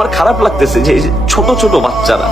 আমার খারাপ লাগতেছে যে ছোট ছোট বাচ্চারা।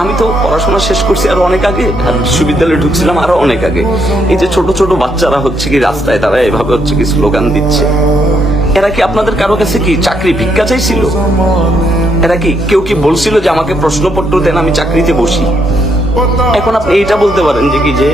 আমি তো পড়াশোনা শেষ করছি আরও অনেক আগে, আর বিশ্ববিদ্যালয়ে ঢুকছিলাম আরও অনেক আগে। এই যে ছোট ছোট বাচ্চারা হচ্ছে কি রাস্তায় তারা এভাবে হচ্ছে কি স্লোগান দিচ্ছে। এরা কি আপনাদের কারও কাছে কি চাকরি ভিক্ষা চাইছিল? এরা কি কেউ কি বলছিল যে আমাকে প্রশ্নপত্র দেন, আমি চাকরিতে বসি? এখন আপনি এইটা বলতে পারেন যে কি যে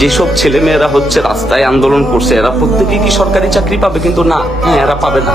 যেসব ছেলে মেয়েরা হচ্ছে রাস্তায় আন্দোলন করছে, এরা প্রত্যেকেই কি সরকারি চাকরি পাবে? কিন্তু না হ্যাঁ এরা পাবে না।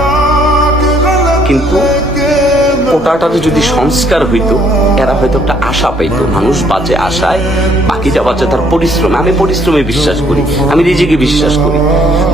কিন্তু কোটাটাতে যদি সংস্কার হইতো, এরা হয়তো একটা আশা পাইতো, মানুষ বাঁচে আশায় বাকিটা বাঁচে তার পরিশ্রমে। আমি পরিশ্রমে বিশ্বাস করি, আমি নিজেকে বিশ্বাস করি।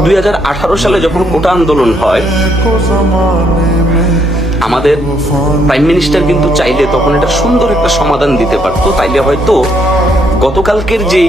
দু হাজার আঠারো সালে যখন কোটা আন্দোলন হয়, আমাদের প্রাইম মিনিস্টার কিন্তু চাইলে তখন এটা সুন্দর একটা সমাধান দিতে পারতো। তাইলে হয়তো গতকালকের যে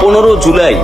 পনেরো জুলাই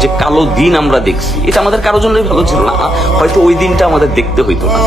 যে কালো দিন আমরা দেখছি, এটা আমাদের কারোর জন্যই ভালো ছিল না। হয়তো ওই দিনটা আমাদের দেখতে হইতো না।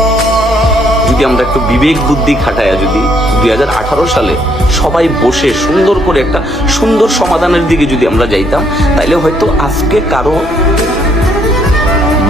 যদি আমরা একটু বিবেক বুদ্ধি খাটায়া যদি দু হাজার আঠারো সালে সবাই বসে সুন্দর করে একটা সুন্দর সমাধানের দিকে যদি আমরা যাইতাম, তাইলে হয়তো আজকে কারও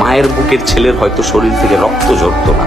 মায়ের বুকের ছেলের হয়তো শরীর থেকে রক্ত ঝরতো না।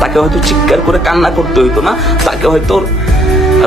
তাকে হয়তো চিৎকার করে কান্না করতে হইতো না, তাকে হয়তো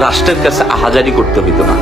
রাষ্ট্রের কাছে আহাজারি করতে হইতো না।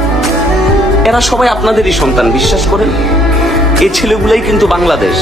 এরা সবাই আপনাদেরই সন্তান, বিশ্বাস করেন? এই ছেলেগুলাই কিন্তু বাংলাদেশ।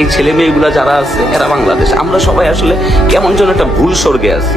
এই ছেলে মেয়েগুলা যারা আছে, এরা বাংলাদেশ। আমরা সবাই আসলে কেমন যেন একটা ভুল স্বর্গে আছি।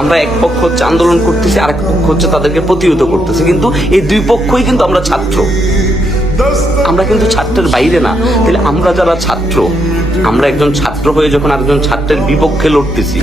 আমরা এক পক্ষ হচ্ছে আন্দোলন করতেছি, আরেক পক্ষ হচ্ছে তাদেরকে প্রতিহত করতেছি। কিন্তু এই দুই পক্ষই কিন্তু আমরা ছাত্র। আমরা কিন্তু ছাত্রের বাইরে না। তাহলে আমরা যারা ছাত্র, আমরা একজন ছাত্র হয়ে যখন আরেকজন ছাত্রের বিপক্ষে লড়তেছি,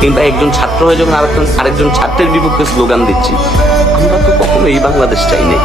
কিংবা একজন ছাত্র হয়ে যখন আরেকজন আরেকজন ছাত্রের বিপক্ষে স্লোগান দিচ্ছি, আমরা তো কখনো এই বাংলাদেশ চাই নাই।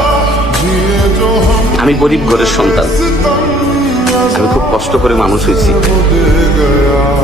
আমি গরিব ঘরের সন্তান। আমি খুব কষ্ট করে মানুষ হয়েছি।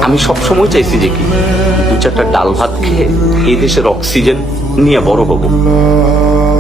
আমি সবসময় চাইছি যে কি, দু চারটা ডাল ভাত খেয়ে এই দেশের অক্সিজেন নিয়ে বড় হব।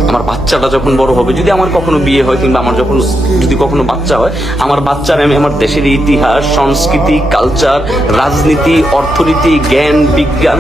আমার বাচ্চাটা যখন বড় হবে, যদি আমার কখনো বিয়ে হয় কিংবা আমার যখন যদি কখনো বাচ্চা হয়, আমার বাচ্চার আমি আমার দেশের ইতিহাস, সংস্কৃতি কালচার রাজনীতি, অর্থনীতি, জ্ঞান, বিজ্ঞান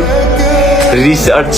রিসার্চ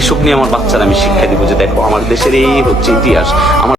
এসব নিয়ে আমার বাচ্চারা আমি শিক্ষা দিব যে দেখো, আমার দেশের এই হচ্ছে ইতিহাস। আমার